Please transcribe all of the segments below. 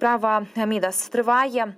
справа Мідас триває.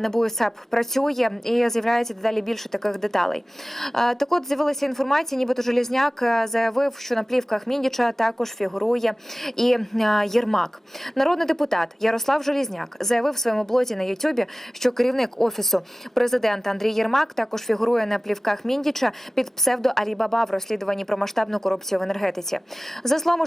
НАБУ і САП працює і з'являється дедалі більше таких деталей. Так от з'явилася інформація, нібито Желізняк е, заявив, що на плівках Міндіча також фігурує і е, Єрмак. Народний депутат Ярослав Желізняк заявив в своєму блозі на Ютубі, що керівник офісу президента Андрій Єрмак також фігурує на плівках Міндіча під псевдо Алібаба в розслідуванні про масштабну корупцію в енергетиці. За словами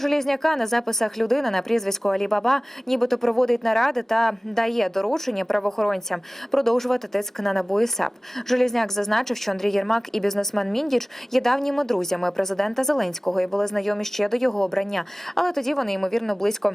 Желізняка, на записах людина на прізвисько Алібаба нібито проводить наради та дає доручення правоохоронцям продовжувати тиск на НАБУ і САП. Желізняк зазначив, що Андрій Єрмак і бізнесмен Міндіч є давніми друзями президента Зеленського і були знайомі ще до його обрання, але тоді вони ймовірно близько.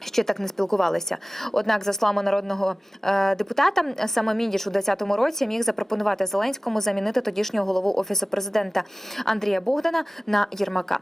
Ще так не спілкувалися. Однак, за словами народного е, депутата, саме Міндіч у 2020 році міг запропонувати Зеленському замінити тодішнього голову офісу президента Андрія Богдана на Єрмака.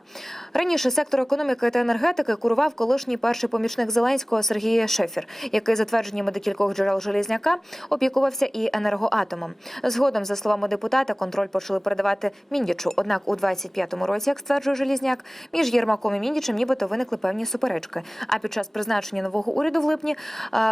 Раніше сектор економіки та енергетики курував колишній перший помічник Зеленського Сергій Шефір, який, за твердженнями декількох джерел Желізняка, опікувався і енергоатомом. Згодом, за словами депутата, контроль почали передавати Міндічу. Однак у 25-му році, як стверджує Желізняк, між Єрмаком і Міндічем нібито виникли певні суперечки. А під час призначення нового уряду в липні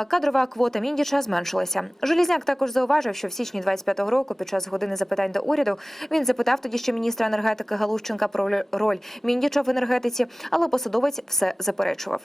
кадрова квота Міндіча зменшилася. Желізняк також зауважив, що в січні 25-го року, під час години запитань до уряду, він запитав тоді ще міністра енергетики Галущенка про роль- Міндіча в енергетиці, але посадовець все заперечував.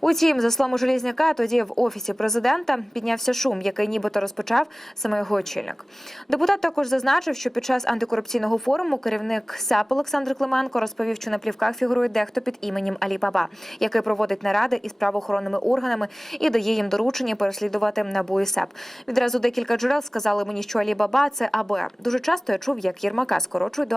Утім, за словами Желізняка, тоді в офісі президента піднявся шум, який нібито розпочав саме його очільник. Депутат також зазначив, що під час антикорупційного форуму керівник САП Олександр Клименко розповів, що на плівках фігурує дехто під іменем Алі Баба, який проводить наради із правоохоронними органами і дає їм доручення переслідувати НАБУ і СЕП. Відразу декілька джерел сказали мені, що Алі Баба це АБ. Дуже часто я чув, як Єрмака скорочують до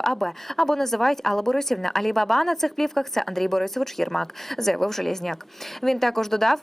АБ або називають Алла Борисівна. Алібаба на цих плівках це Андрій Борисович Єрмак, заявив Желізняк. Він також додав.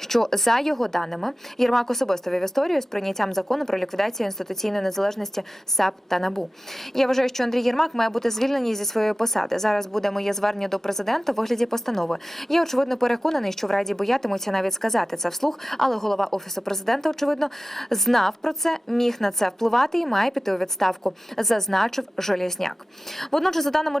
Що за його даними Єрмак особисто вів історію з прийняттям закону про ліквідацію інституційної незалежності САП та НАБУ. Я вважаю, що Андрій Єрмак має бути звільнений зі своєї посади. Зараз буде моє звернення до президента в вигляді постанови. Я очевидно переконаний, що в раді боятимуться навіть сказати це вслух, але голова офісу президента, очевидно, знав про це, міг на це впливати і має піти у відставку. Зазначив Желізняк. Водночас, за даними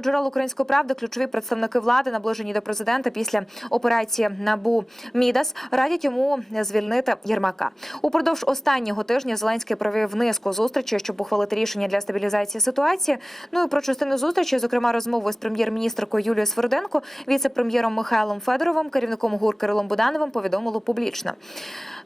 джерел української правди, ключові представники влади, наближені до президента після операції НАБУ Мідас, радять йому звільнити Єрмака. Упродовж останнього тижня Зеленський провів низку зустрічей, щоб ухвалити рішення для стабілізації ситуації. Ну і про частину зустрічі, зокрема, розмови з прем'єр-міністркою Юлією Сверденко, віце-прем'єром Михайлом Федоровим, керівником ГУР Кирилом Будановим повідомило публічно.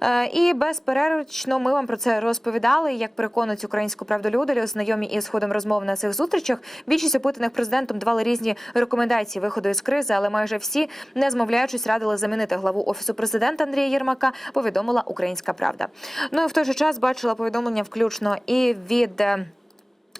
Е, І безперервно ми вам про це розповідали. Як переконують українську правду люди, знайомі із ходом розмов на цих зустрічах. Більшість опитаних президентом давали різні рекомендації виходу із кризи, але майже всі, не змовляючись, радили замінити главу офісу президента Андрія Єрмака. Повідомила Українська Правда. Ну і в той же час бачила повідомлення включно і від. е,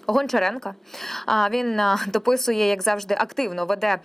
Гончаренка. Він дописує, як завжди, активно веде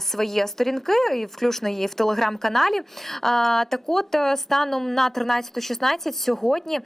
свої сторінки, включно її в телеграм-каналі. Так от, е, станом на 13.16 сьогодні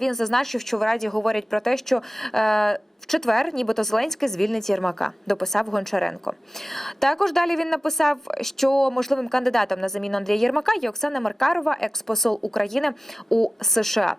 він зазначив, що в Раді говорять про те, що. В четвер, нібито Зеленський звільнить Єрмака, дописав Гончаренко. Також далі він написав, що можливим кандидатом на заміну Андрія Єрмака є Оксана Маркарова, експосол України у США.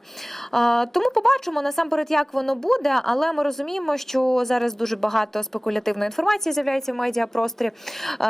Тому побачимо насамперед, як воно буде, але ми розуміємо, що зараз дуже багато спекулятивної інформації з'являється в медіапросторі.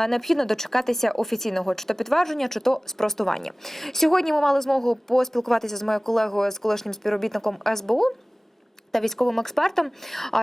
Необхідно дочекатися офіційного чи то підтвердження, чи то спростування. Сьогодні ми мали змогу поспілкуватися з моєю колегою, з колишнім співробітником СБУ та військовим експертом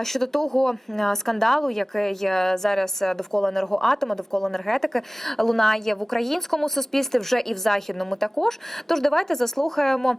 щодо того скандалу, який е, зараз е, довкола енергоатому, довкола енергетики лунає в українському суспільстві, вже і в західному також. Тож давайте заслухаємо,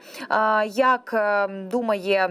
як е, думає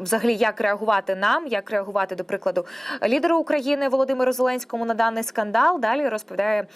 взагалі, як реагувати нам, як реагувати до прикладу лідеру України Володимиру Зеленському на даний скандал. Далі розповідає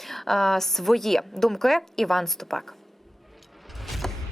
свої думки Іван Ступак.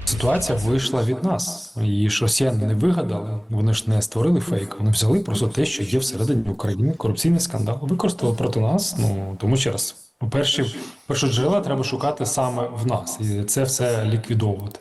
Ситуація вийшла від нас. Її ж росіяни не вигадали. Вони ж не створили фейк. Вони взяли просто те, що є всередині України. Корупційний скандал використали проти нас. Ну тому ще раз. По-перше, перше джерела треба шукати саме в нас, і це все ліквідовувати.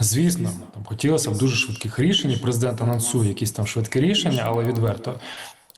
Звісно, там хотілося б дуже швидких рішень. Президент анонсує якісь там швидкі рішення, але відверто.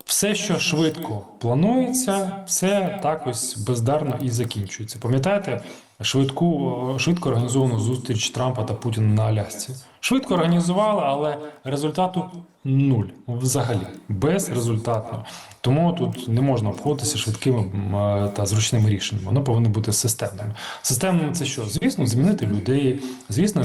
Все, що швидко планується, все так ось бездарно і закінчується. Пам'ятаєте швидку швидко організовану зустріч Трампа та Путіна на Алясці? Швидко організували, але результату нуль взагалі безрезультатно. Тому тут не можна обходитися швидкими е, та зручними рішеннями. Воно повинно бути системним. Системним це що? Звісно, змінити людей, звісно,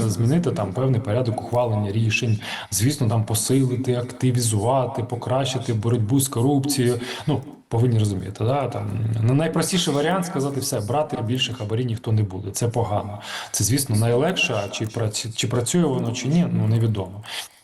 змінити там певний порядок ухвалення рішень, звісно, там посилити, активізувати, покращити боротьбу з корупцією. Ну повинні розуміти, да там найпростіший варіант сказати все, брати більше хабарів ніхто не буде. Це погано. Це звісно найлегше. А чи чи працює воно чи ні, ну невідомо.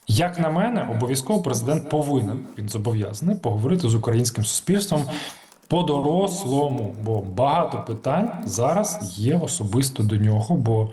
Як на мене, обов'язково президент повинен він зобов'язаний поговорити з українським суспільством по-дорослому, бо багато питань зараз є особисто до нього. Бо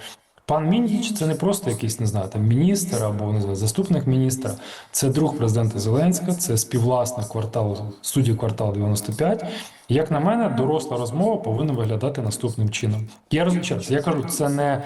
пан Міндіч це не просто якийсь не знаю, там міністр або не знаю, заступник міністра. Це друг президента Зеленська, це співвласник кварталу студії квартал 95. Як на мене, доросла розмова повинна виглядати наступним чином. Я розумію, я кажу, це не.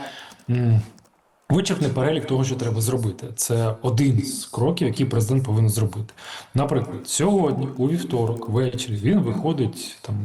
Вичерпний перелік того, що треба зробити. Це один з кроків, які президент повинен зробити. Наприклад, сьогодні, у вівторок, ввечері, він виходить там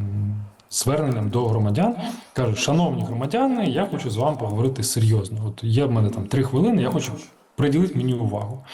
зверненням до громадян, каже: Шановні громадяни, я хочу з вами поговорити серйозно. От є в мене там три хвилини, я хочу приділити мені увагу.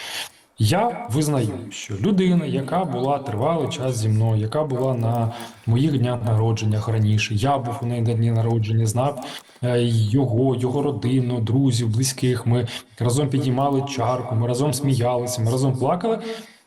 Я визнаю, що людина, яка була тривалий час зі мною, яка була на моїх днях народженнях раніше, я був у неї на дні народження, знав е, його, його родину, друзів, близьких. Ми разом підіймали чарку, ми разом сміялися, ми разом плакали.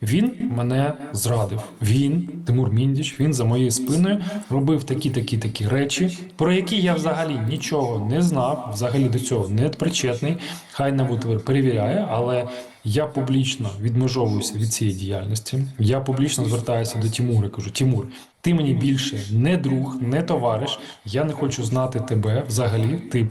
Він мене зрадив. Він, Тимур Міндіч, він за моєю спиною робив такі, такі, такі речі, про які я взагалі нічого не знав, взагалі до цього не причетний. Хай набутвер перевіряє, але я публічно відмежовуюся від цієї діяльності. Я публічно звертаюся до Тимура. Кажу: Тимур, ти мені більше не друг, не товариш. Я не хочу знати тебе взагалі. Ти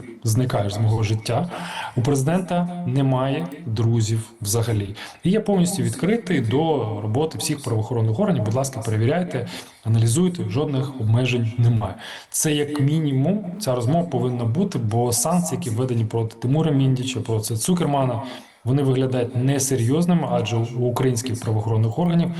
зникаєш з мого життя. У президента немає друзів взагалі. І я повністю відкритий до роботи всіх правоохоронних органів. Будь ласка, перевіряйте, аналізуйте. Жодних обмежень немає. Це як мінімум ця розмова повинна бути, бо санкції, які введені проти Тимура Міндіча, проти Цукермана. Вони виглядають несерйозними, адже у українських правоохоронних органів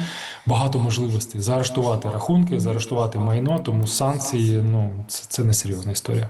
багато можливостей заарештувати рахунки, заарештувати майно, тому санкції ну це, це несерйозна історія.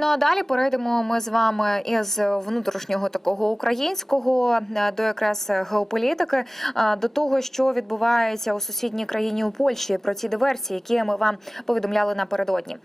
Ну а далі перейдемо ми з вами із внутрішнього такого українського е, до якраз геополітики, е, до того, що відбувається у сусідній країні у Польщі про ці диверсії, які ми вам повідомляли напередодні.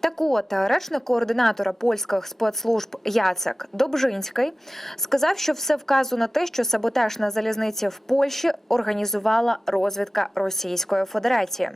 Так от речник координатора польських спецслужб Яцек Добжинський сказав, що все вказує на те, що саботаж на залізниці в Польщі організувала розвідка Російської Федерації.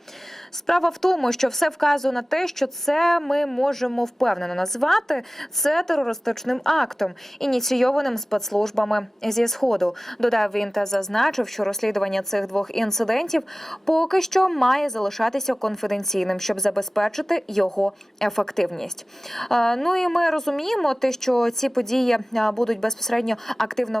Справа в тому, що все вказує на те, що це ми можемо впевнено назвати це терористичним актом, ініційованим спецслужбами зі сходу. Додав він та зазначив, що розслідування цих двох інцидентів поки що має залишатися конфіденційним, щоб забезпечити його ефективність. Е, Ну і ми розуміємо, те, що ці події е, будуть безпосередньо активно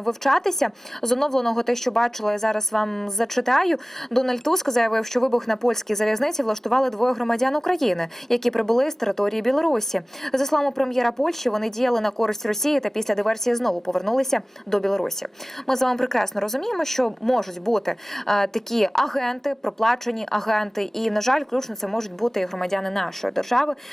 вивчатися. З оновленого те, що бачила, я зараз вам зачитаю. Дональд Туск заявив, що вибух на польській залізниці влаштували двоє громадян України, які прибули з території Білорусі. За словами прем'єра Польщі, вони діяли на користь Росії та після диверсії знову повернулися до Білорусі. Ми з вами прекрасно розуміємо, що можуть бути е, такі агенти, проплачені агенти, і на жаль, включно це можуть бути і громадяни нашої держави,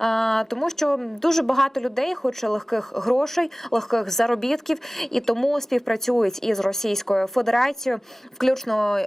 е, тому що дуже багато людей хоче легких грошей, легких заробітків, і тому співпрацюють із Російською Федерацією, включно,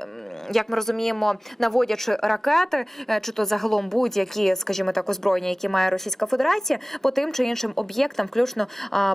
як ми розуміємо, наводячи ракети, е, чи то загалом будь-які, скажімо так, озброєння, які має Російська Федерація, по тим чи іншим об'єктам, включно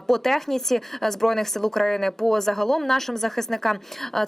по техніці е, збройних сил України, по загалом нашим захисникам.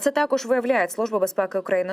Це також виявляє Служба безпеки України.